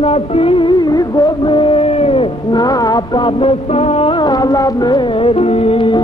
Να φύγουμε να πάμε στα άλλα μέρη.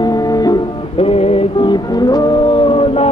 Εκεί που είναι όλα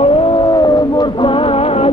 όμορφα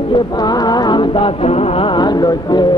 και πάντα καλοκαίρι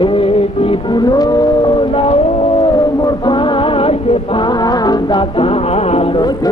εκεί που είναι όλα όμορφα και πάντα καλοκαίρι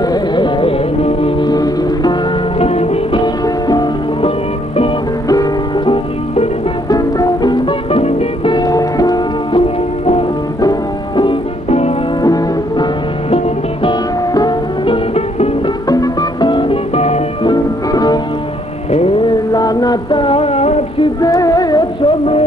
να ταξιδέψουμε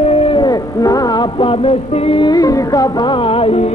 να πάμε στη Χαβάη.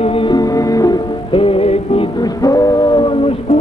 Εκεί τους πόνους που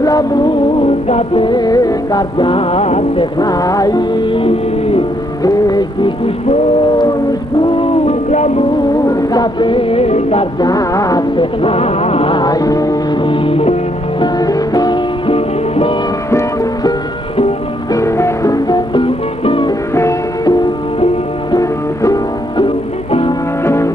κλαβούν κάθε καρδιά ξεχνάει. Εκεί τους πόνους που κλαβούν κάθε καρδιά ξεχνάει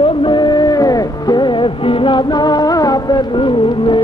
ξεχάσουμε και φύλλα να περνούμε.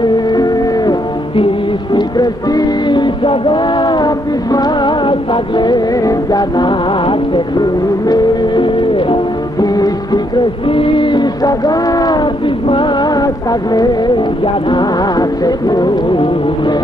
Τις πίκρες της αγάπης μας τα γλέντια να ξεχνούμε. Τις πίκρες της αγάπης μας τα γλέντια να ξεχνούμε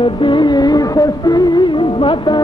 να ζούμε δίχως στίγματα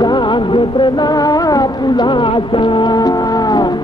σαν δυο τρελά πουλάκια.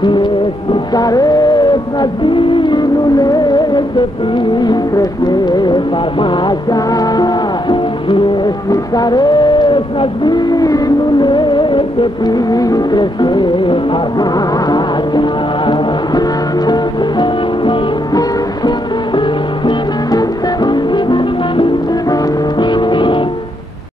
Μες στις χαρές να σβήνουνε και πίκρες και φαρμάκια. Μες στις χαρές να σβήνουνε και πίκρες και